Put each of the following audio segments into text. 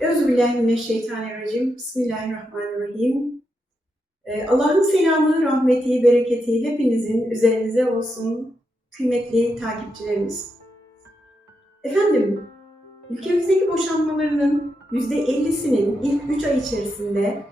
Euzubillahimineşşeytanirracim. Bismillahirrahmanirrahim. Ee, Allah'ın selamı, rahmeti, bereketi hepinizin üzerinize olsun kıymetli takipçilerimiz. Efendim, ülkemizdeki boşanmalarının %50'sinin ilk 3 ay içerisinde,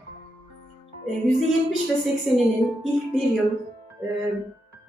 %70 ve 80'inin ilk 1 yıl,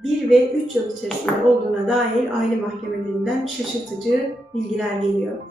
1 ve 3 yıl içerisinde olduğuna dair aile mahkemelerinden şaşırtıcı bilgiler geliyor.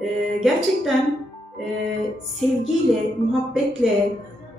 Ee, gerçekten e, sevgiyle, muhabbetle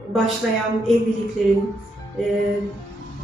başlayan evliliklerin e,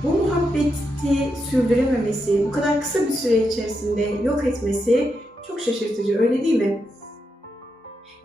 bu muhabbeti sürdürememesi, bu kadar kısa bir süre içerisinde yok etmesi çok şaşırtıcı, öyle değil mi?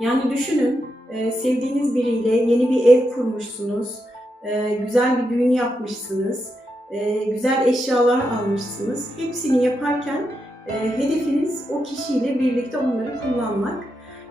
Yani düşünün, e, sevdiğiniz biriyle yeni bir ev kurmuşsunuz, e, güzel bir düğün yapmışsınız, e, güzel eşyalar almışsınız. Hepsini yaparken e, hedefiniz o kişiyle birlikte onları kullanmak.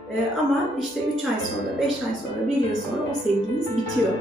E, ama işte 3 ay sonra, 5 ay sonra, 1 yıl sonra o sevginiz bitiyor.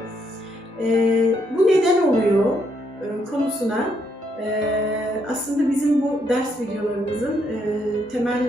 E, bu neden oluyor e, konusuna e, aslında bizim bu ders videolarımızın e, temel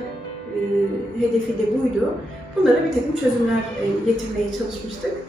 e, hedefi de buydu. Bunlara bir takım çözümler e, getirmeye çalışmıştık.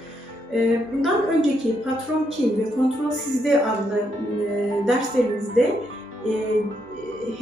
E, bundan önceki Patron Kim ve Kontrol Sizde adlı e, derslerimizde e,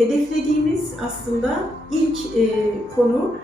hedeflediğimiz aslında ilk e, konu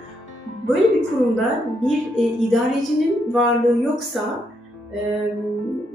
böyle bir kurumda bir e, idarecinin varlığı yoksa e,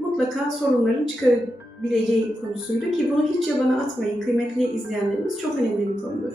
mutlaka sorunların çıkarabileceği konusuydu ki bunu hiç yabana atmayın kıymetli izleyenlerimiz çok önemli bir konudur.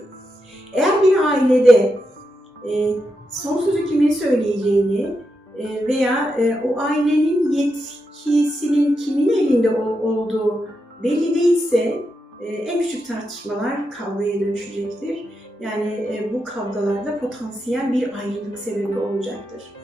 Eğer bir ailede e, son kimin söyleyeceğini e, veya e, o ailenin yetkisinin kimin elinde olduğu belli değilse en küçük tartışmalar kavgaya dönüşecektir. Yani e, bu kavgalarda potansiyel bir ayrılık sebebi olacaktır.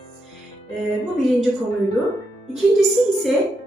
E, bu birinci konuydu. İkincisi ise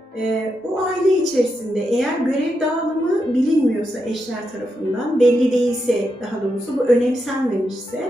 o aile içerisinde eğer görev dağılımı bilinmiyorsa eşler tarafından, belli değilse daha doğrusu bu önemsenmemişse,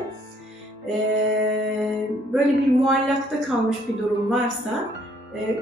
böyle bir muallakta kalmış bir durum varsa,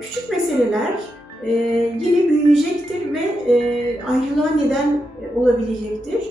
küçük meseleler e, yine büyüyecektir ve e, ayrılığa neden olabilecektir.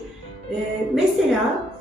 E, mesela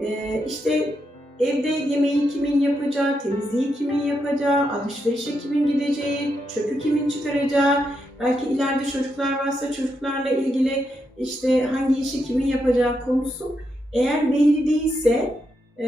e, işte evde yemeği kimin yapacağı, temizliği kimin yapacağı, alışverişe kimin gideceği, çöpü kimin çıkaracağı, belki ileride çocuklar varsa çocuklarla ilgili işte hangi işi kimin yapacağı konusu eğer belli değilse e,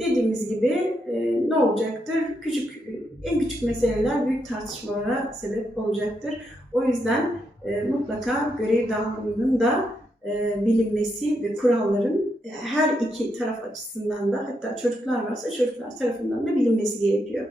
dediğimiz gibi e, ne olacaktır? Küçük en küçük meseleler büyük tartışmalara sebep olacaktır. O yüzden e, mutlaka görev dağılımının da e, bilinmesi ve kuralların e, her iki taraf açısından da hatta çocuklar varsa çocuklar tarafından da bilinmesi gerekiyor.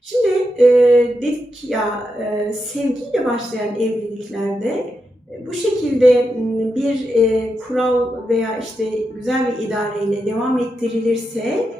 Şimdi e, dedik ya e, sevgiyle başlayan evliliklerde e, bu şekilde bir e, kural veya işte güzel bir idareyle devam ettirilirse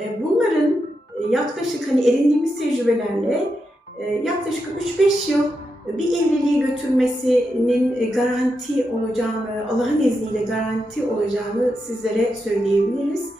e, bunların yaklaşık hani edindiğimiz tecrübelerle e, yaklaşık 3-5 yıl bir evliliği götürmesinin e, garanti olacağını, Allah'ın izniyle garanti olacağını sizlere söyleyebiliriz.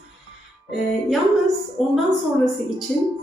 Yalnız ondan sonrası için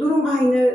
durum aynı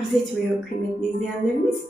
arz etmiyor kıymetli izleyenlerimiz.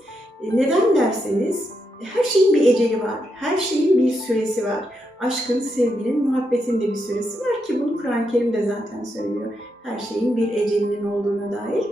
Neden derseniz her şeyin bir eceli var, her şeyin bir süresi var aşkın, sevginin, muhabbetin de bir süresi var ki bunu Kur'an-ı Kerim de zaten söylüyor. Her şeyin bir ecelinin olduğuna dair.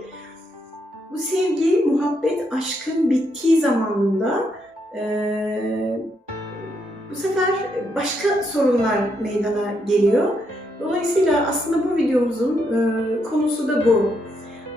Bu sevgi, muhabbet, aşkın bittiği zamanında e, bu sefer başka sorunlar meydana geliyor. Dolayısıyla aslında bu videomuzun e, konusu da bu.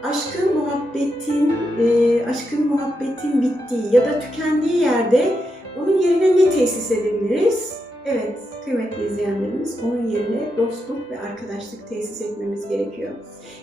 Aşkın, muhabbetin, e, aşkın, muhabbetin bittiği ya da tükendiği yerde onun yerine ne tesis edebiliriz? Evet, kıymetli izleyenlerimiz, onun yerine dostluk ve arkadaşlık tesis etmemiz gerekiyor.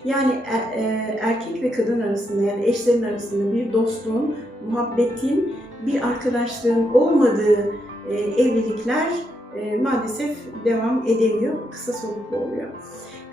Yani er, e, erkek ve kadın arasında yani eşlerin arasında bir dostluğun, muhabbetin, bir arkadaşlığın olmadığı e, evlilikler e, maalesef devam edemiyor, kısa soluklu oluyor.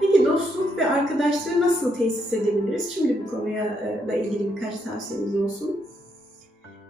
Peki dostluk ve arkadaşlığı nasıl tesis edebiliriz? Şimdi bu konuya e, da ilgili birkaç tavsiyemiz olsun.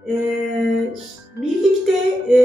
E, birlikte e,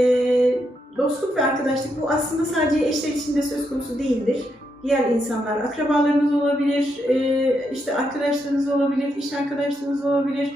Dostluk ve arkadaşlık bu aslında sadece eşler için de söz konusu değildir. Diğer insanlar, akrabalarınız olabilir, e, işte arkadaşlarınız olabilir, iş arkadaşlarınız olabilir.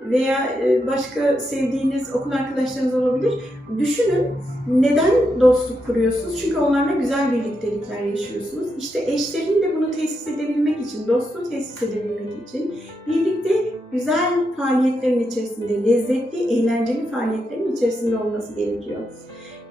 veya e, başka sevdiğiniz okul arkadaşlarınız olabilir. Düşünün neden dostluk kuruyorsunuz? Çünkü onlarla güzel birliktelikler yaşıyorsunuz. İşte eşlerin de bunu tesis edebilmek için, dostluğu tesis edebilmek için birlikte güzel faaliyetlerin içerisinde, lezzetli, eğlenceli faaliyetlerin içerisinde olması gerekiyor.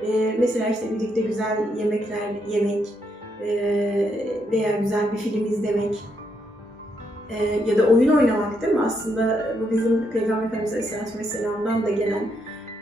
Ee, mesela işte birlikte güzel yemekler yemek e, veya güzel bir film izlemek e, ya da oyun oynamak değil mi? Aslında bu bizim Peygamber Efendimiz Aleyhisselatü Vesselam'dan da gelen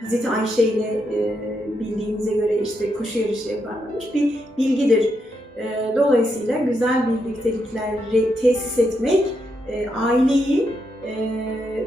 Hazreti Ayşe ile e, bildiğimize göre işte koşu yarışı yaparlarmış bir bilgidir. E, dolayısıyla güzel birliktelikleri tesis etmek e, aileyi e,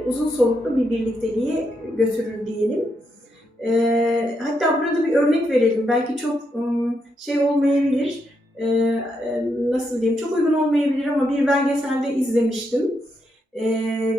uzun soluklu bir birlikteliğe götürür diyelim. E, hatta burada bir örnek verelim. Belki çok şey olmayabilir, nasıl diyeyim, çok uygun olmayabilir ama bir belgeselde izlemiştim.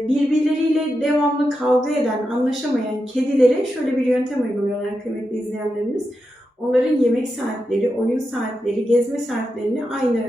Birbirleriyle devamlı kavga eden, anlaşamayan kedilere şöyle bir yöntem uyguluyorlar kıymetli izleyenlerimiz. Onların yemek saatleri, oyun saatleri, gezme saatlerini aynı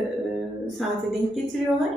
saate denk getiriyorlar.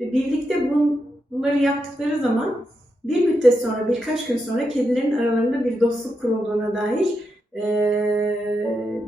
Ve birlikte bun, bunları yaptıkları zaman bir müddet sonra, birkaç gün sonra kedilerin aralarında bir dostluk kurulduğuna dair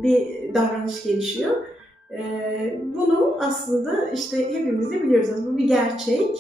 bir davranış gelişiyor. Bunu aslında işte hepimiz de biliyoruz. Bu bir gerçek.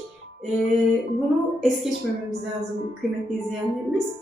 Bunu es geçmememiz lazım kıymetli izleyenlerimiz.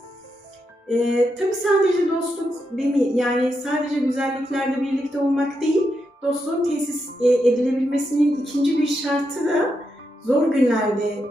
E, tabii sadece dostluk değil mi? Yani sadece güzelliklerde birlikte olmak değil, dostluğun tesis e, edilebilmesinin ikinci bir şartı da zor günlerde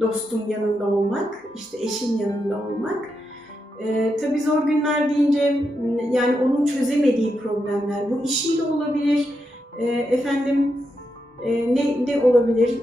dostun yanında olmak, işte eşin yanında olmak. E, tabii zor günler deyince yani onun çözemediği problemler, bu işiyle olabilir, e, efendim e, ne, ne olabilir,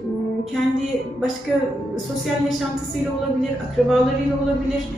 kendi başka sosyal yaşantısıyla olabilir, akrabalarıyla olabilir.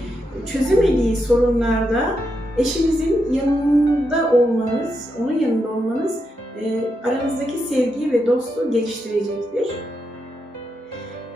Çözemediği sorunlarda eşinizin yanında olmanız, onun yanında olmanız e, aranızdaki sevgiyi ve dostluğu geliştirecektir.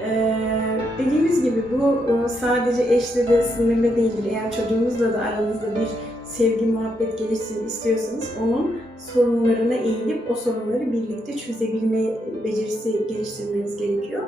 Ee, dediğimiz gibi bu e, sadece eşle de sınırlı değildir. Eğer çocuğunuzla da aranızda bir sevgi, muhabbet gelişsin istiyorsanız onun sorunlarına eğilip o sorunları birlikte çözebilme becerisi geliştirmeniz gerekiyor.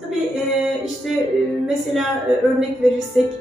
Tabii e, işte e, mesela örnek verirsek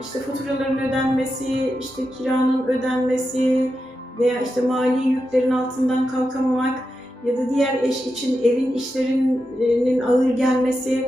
işte faturaların ödenmesi, işte kiranın ödenmesi veya işte mali yüklerin altından kalkamamak, ya da diğer eş için evin işlerinin ağır gelmesi,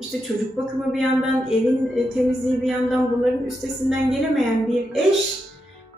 işte çocuk bakımı bir yandan, evin e, temizliği bir yandan bunların üstesinden gelemeyen bir eş,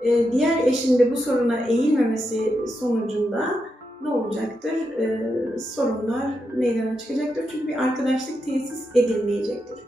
e, diğer eşin de bu soruna eğilmemesi sonucunda ne olacaktır? E, sorunlar meydana çıkacaktır. Çünkü bir arkadaşlık tesis edilmeyecektir.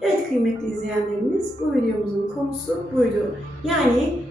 Evet kıymetli izleyenlerimiz bu videomuzun konusu buydu. Yani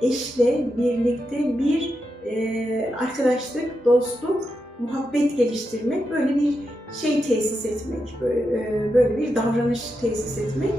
eşle birlikte bir e, arkadaşlık, dostluk, muhabbet geliştirmek, böyle bir şey tesis etmek, böyle, e, bir davranış tesis etmek.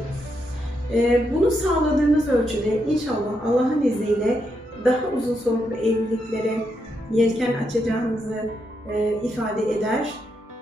E, bunu sağladığınız ölçüde inşallah Allah'ın izniyle daha uzun soluklu evliliklere yelken açacağınızı e, ifade eder.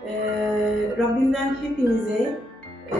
E, Rabbimden hepinize e,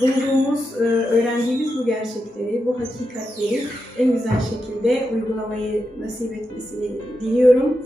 bulduğumuz, e, öğrendiğimiz bu gerçekleri, bu hakikatleri en güzel şekilde uygulamayı nasip etmesini diliyorum.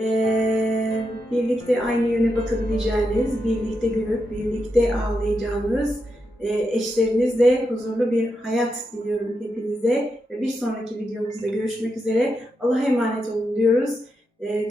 E, birlikte aynı yöne bakabileceğiniz, birlikte gülüp, birlikte ağlayacağınız, e, eşlerinizle huzurlu bir hayat diliyorum hepinize. Ve bir sonraki videomuzda görüşmek üzere. Allah'a emanet olun diyoruz.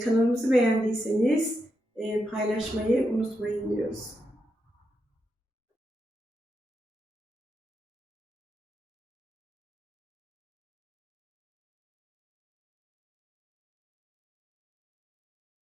Kanalımızı beğendiyseniz paylaşmayı unutmayın diyoruz.